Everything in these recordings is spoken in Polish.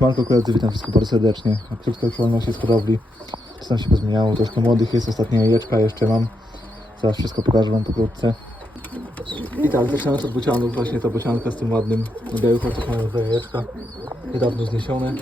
Siemanko koledzy, witam wszystkich bardzo serdecznie. Na krótkiej aktualności z hodowli. Co tam się pozmieniało, troszkę młodych jest, ostatnie jajeczka jeszcze mam. Zaraz wszystko pokażę wam pokrótce. I tak, zaczynając od bocianów, właśnie ta bocianka z tym ładnym na białych oczach mają dwa jajeczka. Niedawno zniesione.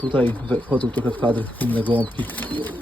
Tutaj wchodzą trochę w kadr inne gołąbki.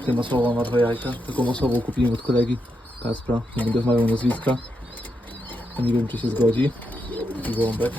Ten masłowa ma dwa jajka. Taką masłową kupiłem od kolegi Kaspra. Nie będę wmawiał nazwiska. Nie wiem czy się zgodzi. Taki gołąbek.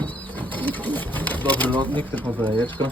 Dobry lotnik, jajeczka.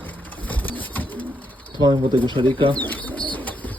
Tu mamy młodego szalika.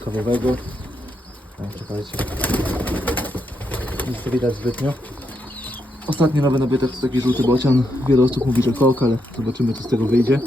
Kawowego. O, czekajcie. Nic nie widać zbytnio. Ostatni nowy nabytek to taki żółty bocian. Wiele osób mówi, że kok, ale zobaczymy co z tego wyjdzie.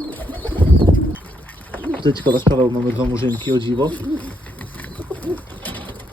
Tutaj ciekawa sprawa, bo mamy dwa murzynki, o dziwo.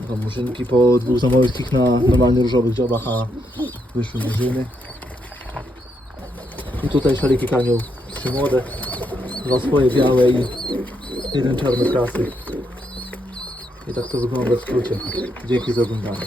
Dwa murzynki po dwóch zamojskich na normalnie różowych dziobach, a wyszły murzyny. Tutaj szaliki karmią trzy młode, dwa swoje białe i jeden czarny krasy. I tak to wygląda w skrócie. Dzięki za oglądanie.